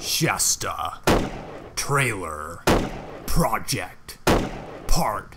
Shasta Trailer Project Part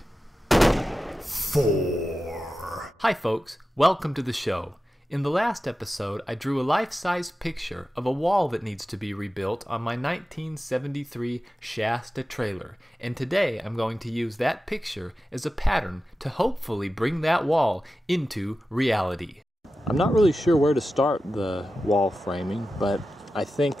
4. Hi, folks. Welcome to the show. In the last episode, I drew a life size picture of a wall that needs to be rebuilt on my 1973 Shasta trailer, and today I'm going to use that picture as a pattern to hopefully bring that wall into reality. I'm not really sure where to start the wall framing, but I think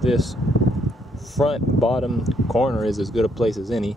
this front bottom corner is as good a place as any.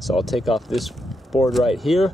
So I'll take off this board right here,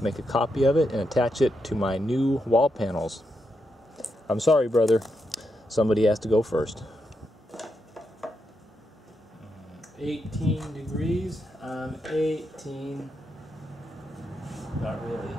make a copy of it, and attach it to my new wall panels. I'm sorry, brother. Somebody has to go first. 18 degrees. I'm 18. Not really.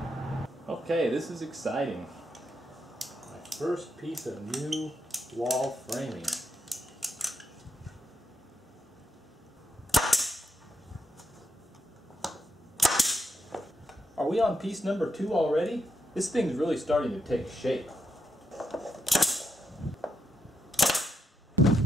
Okay, this is exciting. My first piece of new wall framing. Are we on piece number two already? This thing's really starting to take shape.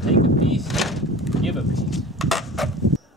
Take a piece, give a piece.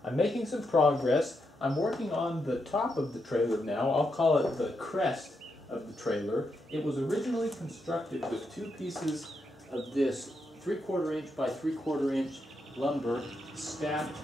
I'm making some progress. I'm working on the top of the trailer now. I'll call it the crest of the trailer. It was originally constructed with two pieces of this three quarter inch by three quarter inch lumber stacked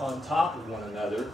on top of one another.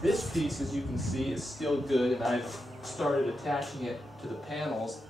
This piece, as you can see, is still good and I've started attaching it to the panels.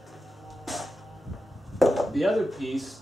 The other piece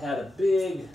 had a big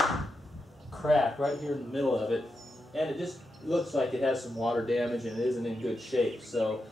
crack right here in the middle of it and it just looks like it has some water damage and it isn't in good shape. So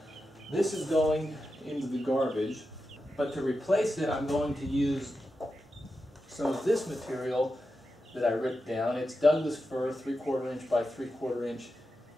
this is going into the garbage, but to replace it I'm going to use some of this material that I ripped down. It's Douglas fir, three quarter inch by three quarter inch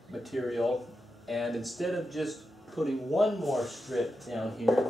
material. And instead of just putting one more strip down here,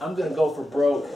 I'm gonna go for broke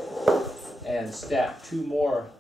and stack two more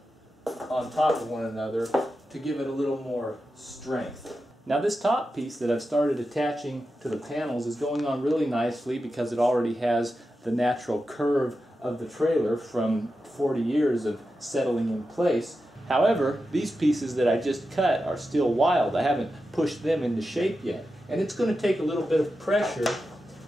on top of one another to give it a little more strength. Now this top piece that I've started attaching to the panels is going on really nicely because it already has the natural curve of the trailer from 40 years of settling in place. However, these pieces that I just cut are still wild. I haven't pushed them into shape yet. And it's going to take a little bit of pressure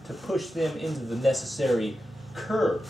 to push them into the necessary curve.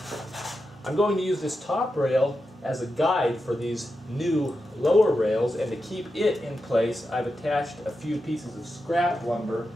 I'm going to use this top rail as a guide for these new lower rails and to keep it in place I've attached a few pieces of scrap lumber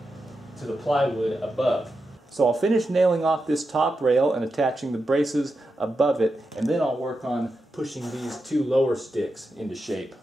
to the plywood above. So I'll finish nailing off this top rail and attaching the braces above it and then I'll work on pushing these two lower sticks into shape.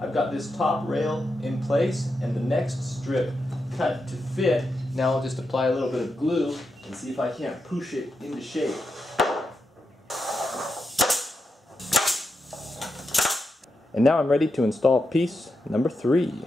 I've got this top rail in place and the next strip cut to fit. Now I'll just apply a little bit of glue and see if I can't push it into shape. And now I'm ready to install piece number three.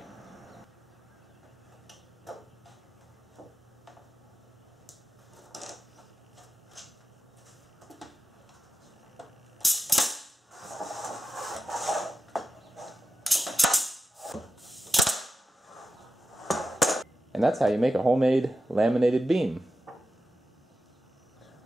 And that's how you make a homemade laminated beam.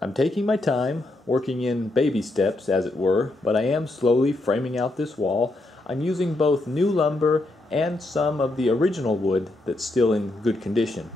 I'm taking my time, working in baby steps as it were, but I am slowly framing out this wall. I'm using both new lumber and some of the original wood that's still in good condition.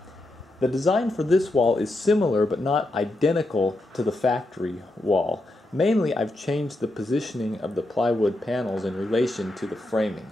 The design for this wall is similar but not identical to the factory wall. Mainly I've changed the positioning of the plywood panels in relation to the framing.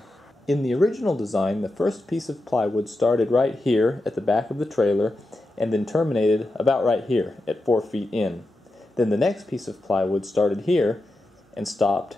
In the original design, the first piece of plywood started right here at the back of the trailer and then terminated about right here at 4 feet in. Then the next piece of plywood started here and stopped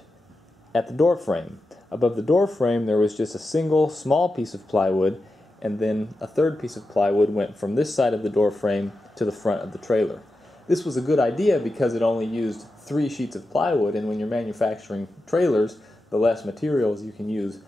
at the door frame. Above the door frame there was just a single small piece of plywood and then a third piece of plywood went from this side of the door frame to the front of the trailer. This was a good idea because it only used three sheets of plywood and when you're manufacturing trailers the less materials you can use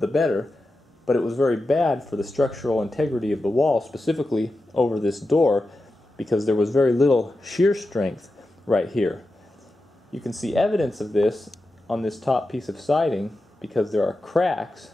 the better, but it was very bad for the structural integrity of the wall, specifically over this door, because there was very little shear strength right here. You can see evidence of this on this top piece of siding because there are cracks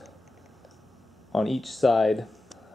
on each side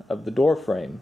of the door frame.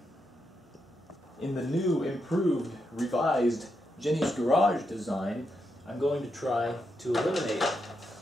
In the new, improved, revised Jenny's Garage design, I'm going to try to eliminate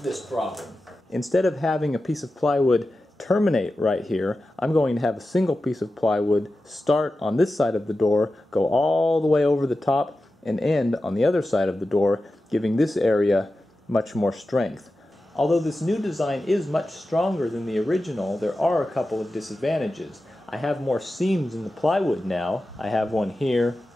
this problem. Instead of having a piece of plywood terminate right here, I'm going to have a single piece of plywood start on this side of the door, go all the way over the top, and end on the other side of the door, giving this area much more strength. Although this new design is much stronger than the original, there are a couple of disadvantages. I have more seams in the plywood now. I have one here,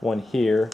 one here,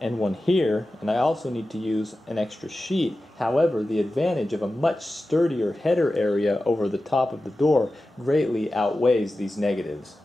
and one here, and I also need to use an extra sheet. However, the advantage of a much sturdier header area over the top of the door greatly outweighs these negatives.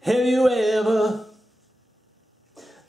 Have you ever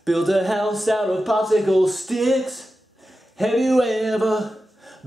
built a house out of popsicle sticks? Have you ever,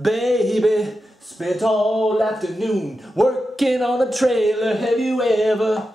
baby, spent all afternoon working on a trailer? Have you ever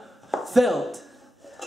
felt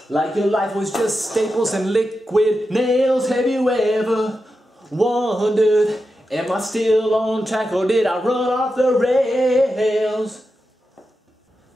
like your life was just staples and liquid nails. Have you ever wondered, am I still on track or did I run off the rails?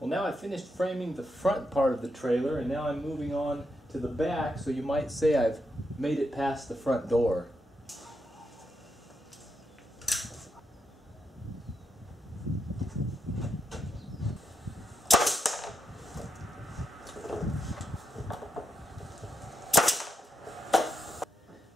Well, now I finished framing the front part of the trailer and now I'm moving on to the back, so you might say I've made it past the front door.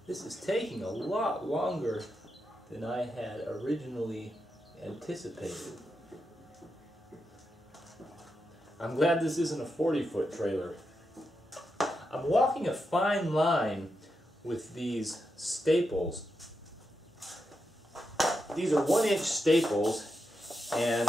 This is taking a longer than I had originally anticipated. I'm glad this isn't a 40 foot trailer. I'm walking a fine line with these staples. These are one inch staples and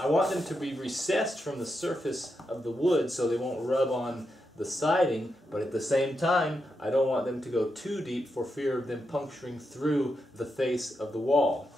I want them to be recessed from the surface of the wood so they won't rub on the siding, but at the same time, I don't want them to go too deep for fear of them puncturing through the face of the wall.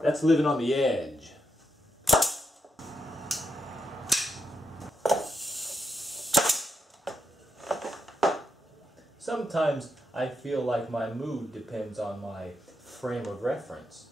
That's living on the edge. Sometimes I feel like my mood depends on my frame of reference.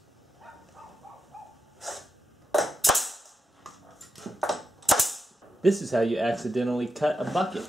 This is how you accidentally cut a bucket.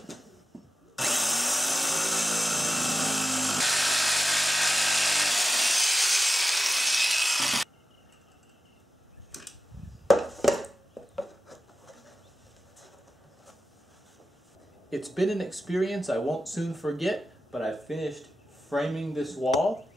It's been an experience I won't soon forget, but I've finished framing this wall.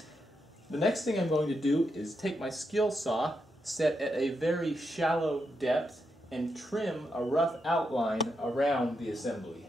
The next thing I'm going to do is take my skill saw, set at a very shallow depth, and trim a rough outline around the assembly.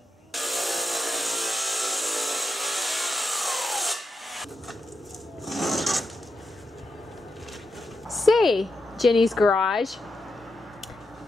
Say, Jenny's Garage,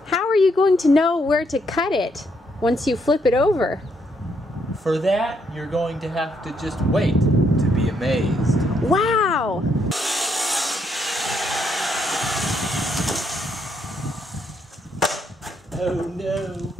how are you going to know where to cut it once you flip it over? For that, you're going to have to just wait to be amazed. Wow! Oh no,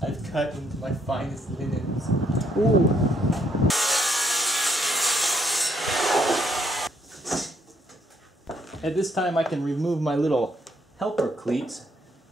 I've cut into my finest linens. Ooh. At this time I can remove my little helper cleats.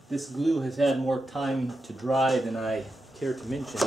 This glue has had more time to dry than I care to mention.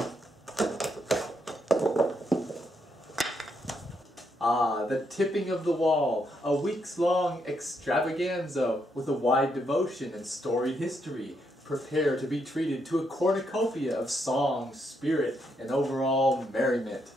Ah, the tipping of the wall, a week's long extravaganza with a wide devotion and storied history. Prepare to be treated to a cornucopia of song, spirit, and overall merriment.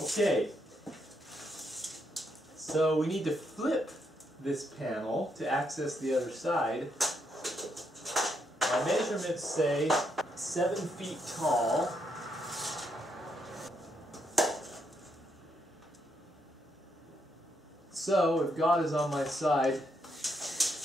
Okay, so we need to flip this panel to access the other side. My measurements say seven feet tall. So if God is on my side,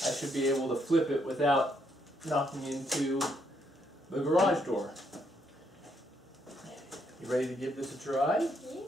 I should be able to flip it without knocking into the garage door. You ready to give this a try? Yeah.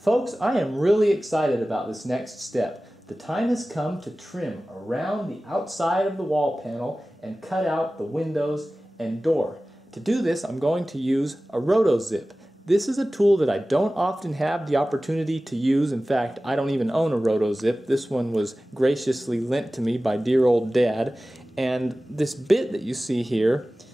Folks, I am really excited about this next step. The time has come to trim around the outside of the wall panel and cut out the windows and door. To do this, I'm going to use a RotoZip. This is a tool that I don't often have the opportunity to use. In fact, I don't even own a RotoZip. This one was graciously lent to me by dear old dad. And this bit that you see here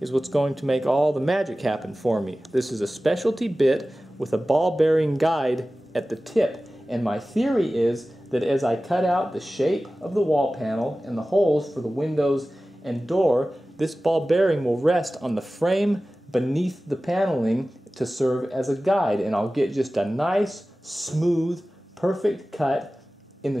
is what's going to make all the magic happen for me. This is a specialty bit with a ball bearing guide at the tip. And my theory is that as I cut out the shape of the wall panel and the holes for the windows and door, this ball bearing will rest on the frame beneath the paneling to serve as a guide and I'll get just a nice, smooth, perfect cut in the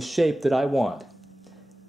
shape that I want.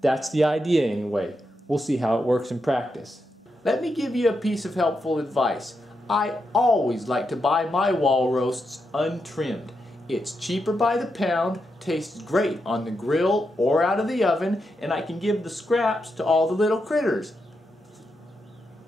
That's the idea anyway. We'll see how it works in practice. Let me give you a piece of helpful advice. I always like to buy my wall roasts untrimmed. It's cheaper by the pound, tastes great on the grill or out of the oven, and I can give the scraps to all the little critters.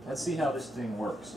Let's see how this thing works.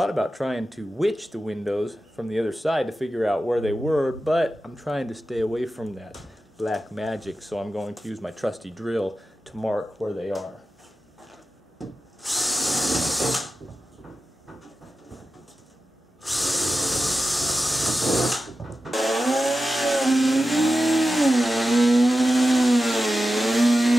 Thought about trying to witch the windows from the other side to figure out where they were, but I'm trying to stay away from that black magic, so I'm going to use my trusty drill to mark where they are.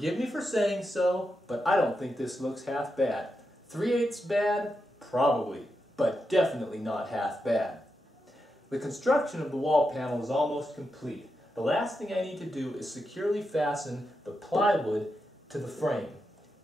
Forgive me for saying so, but I don't think this looks half bad. Three eighths bad? Probably, but definitely not half bad. The construction of the wall panel is almost complete. The last thing I need to do is securely fasten the plywood to the frame.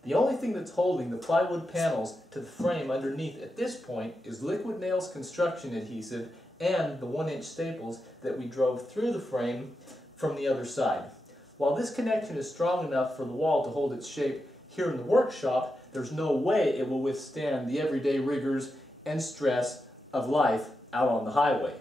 The only thing that's holding the plywood panels to the frame underneath at this point is Liquid Nails construction adhesive and the one inch staples that we drove through the frame from the other side. While this connection is strong enough for the wall to hold its shape here in the workshop, there's no way it will withstand the everyday rigors and stress of life out on the highway.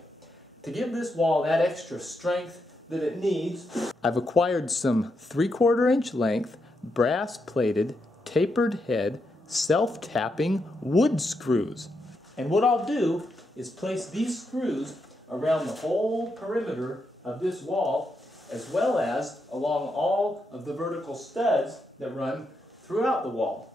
To give this wall that extra strength that it needs, I've acquired some 3 quarter inch length, brass plated, tapered head, self-tapping wood screws. And what I'll do is place these screws around the whole perimeter of this wall as well as along all of the vertical studs that run throughout the wall.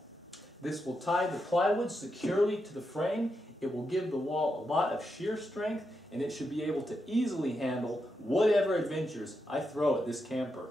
This will tie the plywood securely to the frame. It will give the wall a lot of shear strength and it should be able to easily handle whatever adventures I throw at this camper.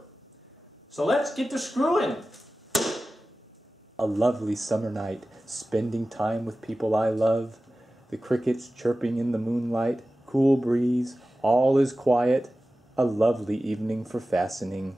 So let's get to screwing! A lovely summer night, spending time with people I love, the crickets chirping in the moonlight, cool breeze, all is quiet, a lovely evening for fastening.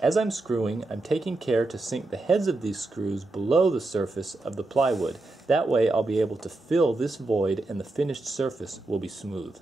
As I'm screwing, I'm taking care to sink the heads of these screws below the surface of the plywood. That way I'll be able to fill this void and the finished surface will be smooth.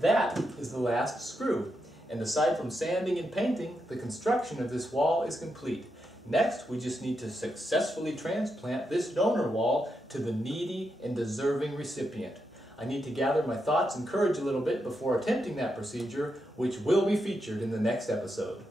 That is the last screw. And aside from sanding and painting, the construction of this wall is complete. Next, we just need to successfully transplant this donor wall to the needy and deserving recipient. I need to gather my thoughts and courage a little bit before attempting that procedure, which will be featured in the next episode.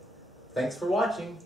Thanks for watching.